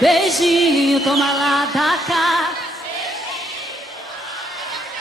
Beijinho, toma lá da cá.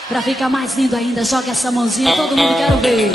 Pra ficar mais lindo ainda, joga essa mãozinha, todo mundo quer ver.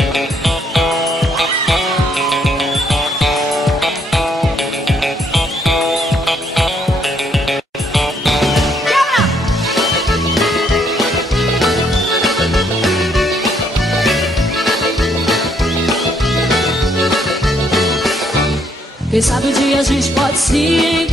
Quem sabe o dia a gente pode se encontrar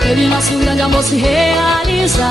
aquele nosso grande amor se realizar.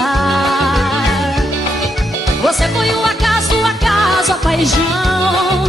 Você foi o acaso, o acaso, a paixão.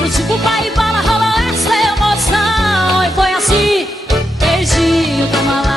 Do tipo pai e bala rolou essa emoção. E foi assim, beijinho, toma lá,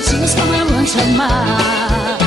金色的温暖，沉默。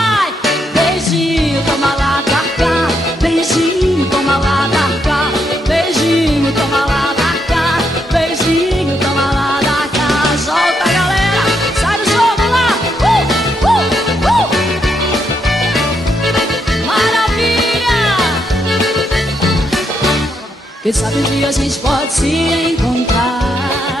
Quem sabe um dia a gente pode se encontrar.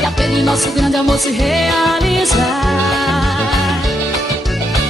E aquele nosso grande amor se realizar.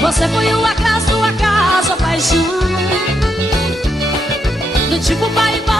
Você foi o acaso, o acaso, a paixão. Do tipo pai e bala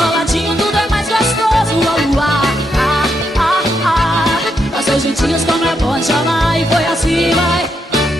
Coladinho tudo é mais gostoso ao luar ah, ah, ah. Dá seus jeitinhos como é bom chamar E foi assim, vai.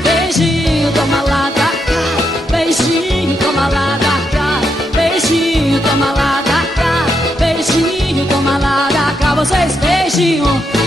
Beijinho, toma lá da cá Beijinho, toma lá da cá Beijinho, toma lá da cá Beijinho, toma lá da cá Vocês beijinho.